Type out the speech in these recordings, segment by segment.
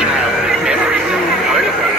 Childhood memories of carnival.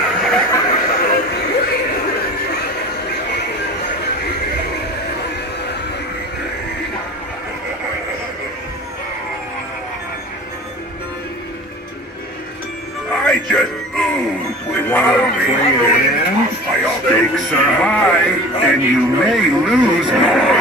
I just ooze with Wanna Halloween. play a hand? I also Stakes are high, and you may lose.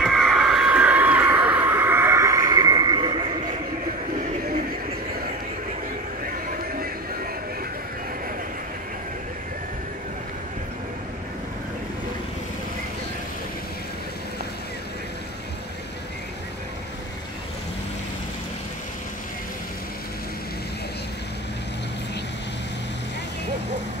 Whoa.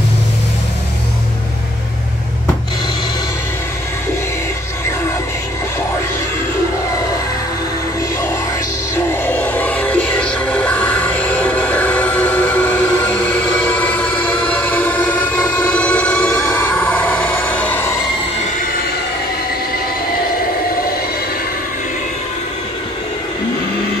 Thank.